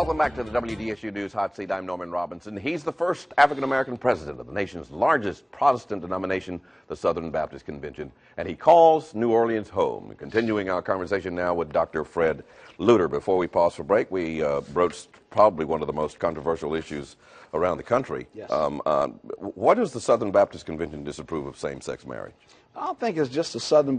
Welcome back to the WDSU News Hot Seat. I'm Norman Robinson. He's the first African American president of the nation's largest Protestant denomination, the Southern Baptist Convention, and he calls New Orleans home. Continuing our conversation now with Dr. Fred Luter. Before we pause for break, we uh, broached probably one of the most controversial issues around the country. Yes. Um, uh, what does the Southern Baptist Convention disapprove of same-sex marriage? I don't think it's just the Southern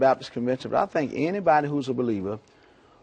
Baptist Convention, but I think anybody who's a believer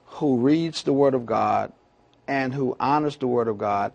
who reads the Word of God and who honors the Word of God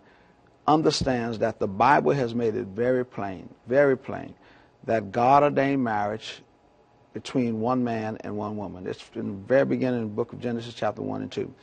understands that the Bible has made it very plain, very plain, that God ordained marriage between one man and one woman. It's in the very beginning of the book of Genesis, chapter 1 and 2.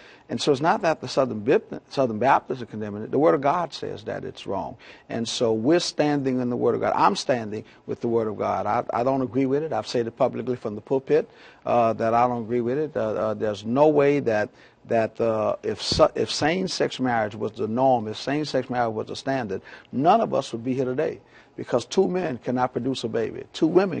And so it's not that the Southern, Bip- Southern Baptists are condemning it. The Word of God says that it's wrong. And so we're standing in the Word of God. I'm standing with the Word of God. I, I don't agree with it. I've said it publicly from the pulpit uh, that I don't agree with it. Uh, uh, there's no way that that uh, if su- if same-sex marriage was the norm, if same-sex marriage was the standard, none of us would be here today because two men cannot produce a baby, two women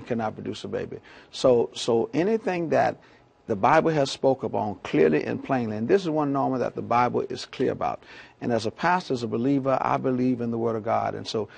cannot produce a baby. So so anything that the Bible has spoke upon clearly and plainly, and this is one norm that the Bible is clear about. And as a pastor, as a believer, I believe in the Word of God, and so.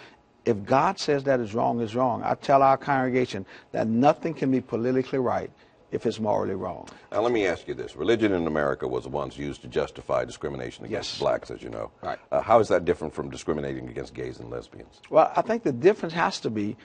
If God says that is wrong, is wrong. I tell our congregation that nothing can be politically right if it's morally wrong. Now, let me ask you this. Religion in America was once used to justify discrimination against Yes. blacks, as you know. Right. Uh, how is that different from discriminating against gays and lesbians? Well, I think the difference has to be,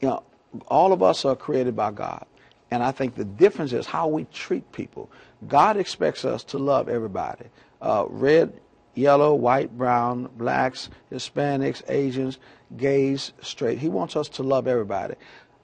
you know, all of us are created by God. And I think the difference is how we treat people. God expects us to love everybody uh, red, yellow, white, brown, blacks, Hispanics, Asians, gays, straight. He wants us to love everybody.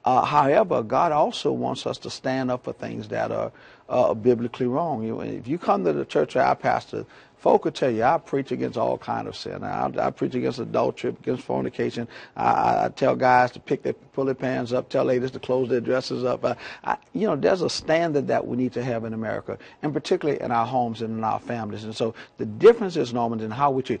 Uh, however, God also wants us to stand up for things that are uh, biblically wrong. You, if you come to the church where I pastor, folk will tell you I preach against all kind of sin. I, I preach against adultery, against fornication. I, I, I tell guys to pick their pull their pants up, tell ladies to close their dresses up. Uh, I, you know, there's a standard that we need to have in America, and particularly in our homes and in our families. And so the difference is, Norman, in how we treat.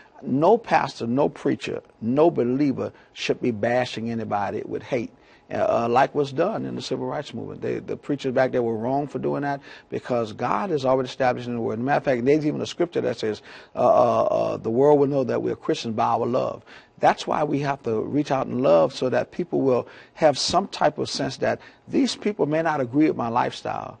No pastor, no preacher, no believer should be bashing anybody with hate uh, like was done in the civil rights movement. They, the preachers back there were wrong for doing that because God is already established in the Word. Matter of fact, there's even a scripture that says uh, uh, uh, the world will know that we're Christians by our love. That's why we have to reach out and love so that people will have some type of sense that these people may not agree with my lifestyle,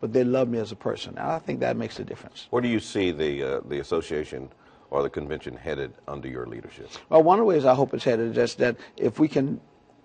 but they love me as a person. And I think that makes a difference. Where do you see the uh, the association or the convention headed under your leadership? Well, one of the ways I hope it's headed is just that if we can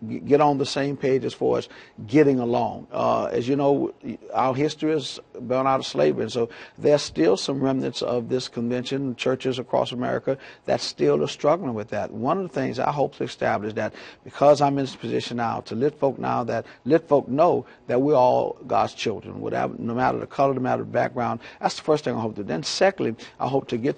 get on the same page as far as getting along. Uh, as you know, our history is born out of slavery, and so there's still some remnants of this convention, churches across America that still are struggling with that. One of the things I hope to establish that because I'm in this position now to let folk now that let folk know that we're all God's children, whatever, no matter the color, no matter the background. That's the first thing I hope to. do. Then secondly, I hope to get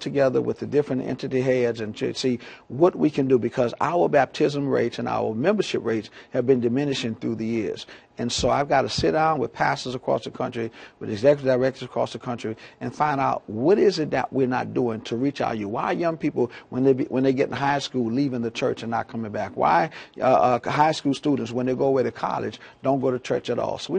together with the different entity heads and to see what we can do because our baptism rates and our membership rates have been diminishing through the years. And so I've got to sit down with pastors across the country, with executive directors across the country, and find out what is it that we're not doing to reach our youth. Why are young people, when they be, when they get in high school, leaving the church and not coming back? Why uh, uh, high school students, when they go away to college, don't go to church at all? So we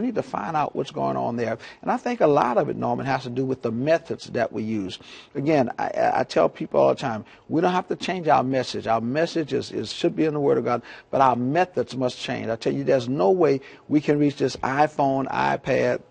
need to find out what's going on there. And I think a lot of it, Norman, has to do with the methods that we use. Again, I, I I tell people all the time, we don't have to change our message. Our message is, is should be in the Word of God, but our methods must change. I tell you, there's no way we can reach this iPhone, iPad,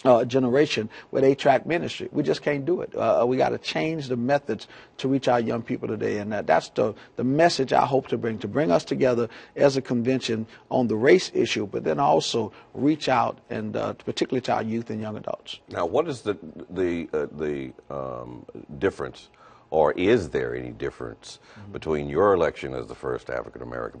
uh, generation with eight track ministry. We just can't do it. Uh, we got to change the methods to reach our young people today. And uh, that's the, the message I hope to bring, to bring us together as a convention on the race issue, but then also reach out and uh, particularly to our youth and young adults. Now, what is the the uh, the um, difference, or is there any difference between your election as the first African American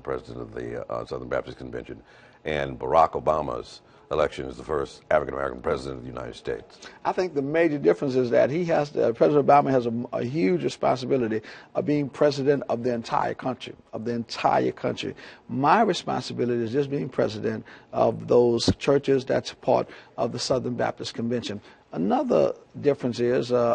president of the uh, Southern Baptist Convention and Barack Obama's election as the first African American president of the United States? I think the major difference is that he has, to, President Obama has a, a huge responsibility of being president of the entire country, of the entire country. My responsibility is just being president of those churches that's part of the Southern Baptist Convention. Another difference is uh,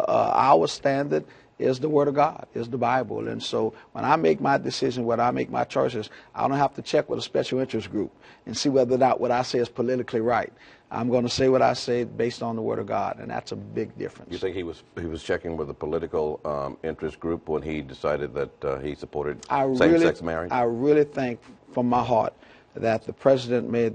uh, our standard is the Word of God, is the Bible. And so when I make my decision, when I make my choices, I don't have to check with a special interest group and see whether or not what I say is politically right. I'm going to say what I say based on the Word of God, and that's a big difference. You think he was he was checking with a political um, interest group when he decided that uh, he supported same-sex really, marriage? I really think from my heart that the president made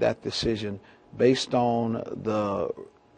that decision based on the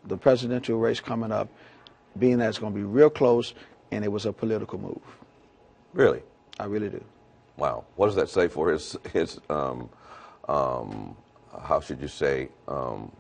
the presidential race coming up, being that it's going to be real close, and it was a political move. Really? I really do. Wow. What does that say for his his um, um, how should you say um,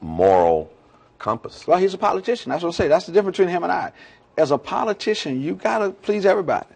moral compass? Well, he's a politician. That's what I say. That's the difference between him and I. As a politician, you got to please everybody.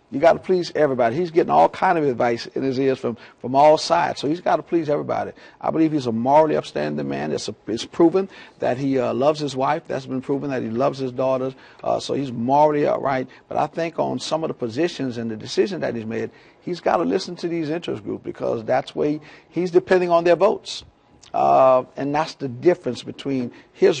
You got to please everybody. He's getting all kind of advice in his ears from, from all sides, so he's got to please everybody. I believe he's a morally upstanding man. It's, a, it's proven that he uh, loves his wife. That's been proven that he loves his daughters. Uh, so he's morally upright. But I think on some of the positions and the decisions that he's made, he's got to listen to these interest groups because that's where he, he's depending on their votes. Uh, and that's the difference between his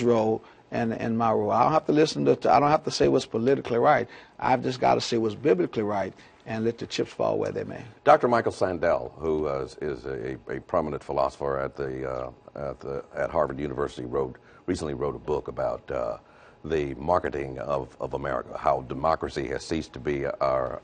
role and, and my rule. I don't have to listen to, I don't have to say what's politically right. I've just got to say what's biblically right and let the chips fall where they may. Dr. Michael Sandel, who uh, is a, a, prominent philosopher at the, uh, at the at Harvard University, wrote recently wrote a book about uh, the marketing of, of America, how democracy has ceased to be our,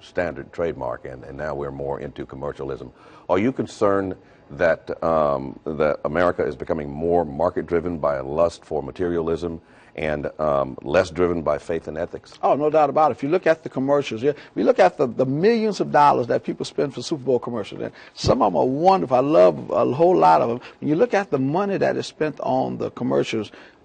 standard trademark, and, and now we're more into commercialism. Are you concerned? that um, that America is becoming more market driven by a lust for materialism and um, less driven by faith and ethics? Oh, no doubt about it. If you look at the commercials, yeah, we look at the, the millions of dollars that people spend for Super Bowl commercials, and some of them are wonderful. I love a whole lot of them. When you look at the money that is spent on the commercials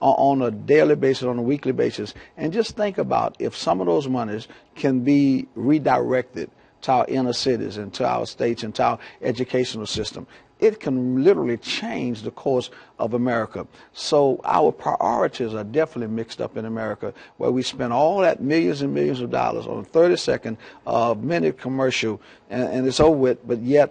on a daily basis, on a weekly basis, and just think about if some of those monies can be redirected to our inner cities and to our states and to our educational system it can literally change the course of America. So our priorities are definitely mixed up in America, where we spend all that millions and millions of dollars on a 30 second uh, minute commercial, and, and, it's over with, but yet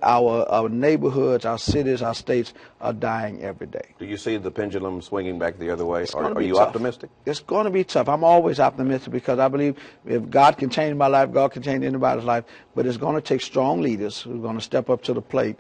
our, our neighborhoods, our cities, our states are dying every day. Do you see the pendulum swinging back the other way? Are, are you tough. optimistic? It's going to be tough. I'm always optimistic because I believe if God can change my life, God can change anybody's life, but it's going to take strong leaders who are going to step up to the plate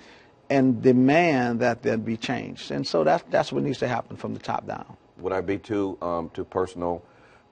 and demand that there be change. And so that's, that's what needs to happen from the top down. Would I be too, um, too personal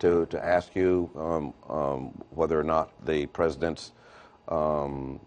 to, to ask you um, um, whether or not the president's um,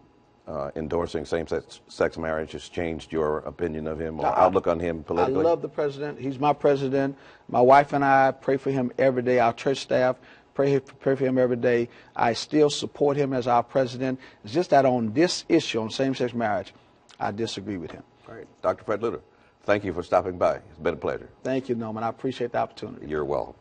uh, endorsing same-sex sex marriage has changed your opinion of him or I, outlook on him politically? I love the president. He's my president. My wife and I pray for him every day. Our church staff pray, pray for him every day. I still support him as our president. It's just that on this issue, on same-sex marriage, I disagree with him. All right. Dr. Fred Luter, thank you for stopping by. It's been a pleasure. Thank you, Norman. I appreciate the opportunity. You're welcome.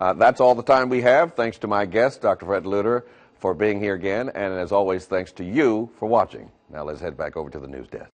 Uh, that's all the time we have. Thanks to my guest, Dr. Fred Luter, for being here again. And as always, thanks to you for watching. Now let's head back over to the news desk.